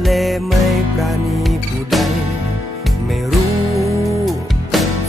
เลไม่ปราณีผู้ใด ไม่รู้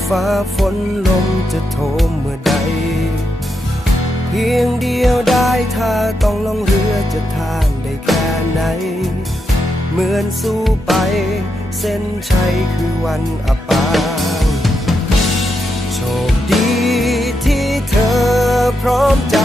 ฟ้าฝนลมจะโทมเมื่อใด เพียงเดียวได้ถ้าต้องลงเรือจะทานได้แค่ไหน เหมือนสู้ไป เส้นชัยคือวันอับปางโชคดีที่เธอพร้อมใจ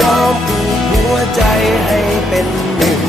ยอมผูกหัวใจให้เป็นหนึ่ง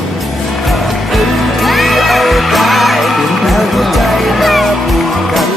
ขอบคุณที่เอากายและหัวใจมาผูกกัน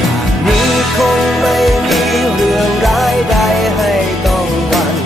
จากนี้คงไม่มีเรื่องร้ายใดให้ต้องหวัน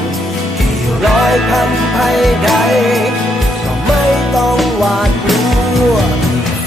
ที่ร้อยพันภัยใด ก็ไม่ต้องหวาดกลัว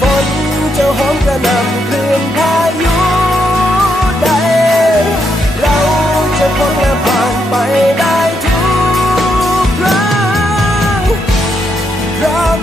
ฝนจะหอมกระหน่ำคลื่นพายุ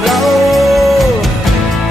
เรา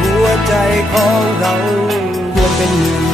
หัวใจของเรารวมเป็นหนึ่ง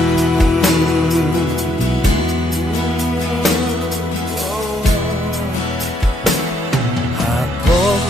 หากพบ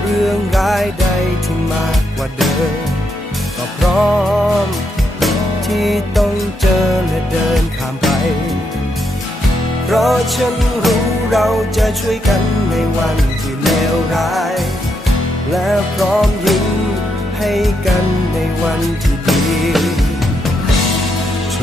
เรื่องร้ายใดที่มากกว่าเดิมก็พร้อม ที่ต้องเจอและเดินข้ามไป เพราะฉันรู้เราจะช่วยกันในวันที่เลวร้าย และพร้อมยิ้มให้กันในวันที่ดีโช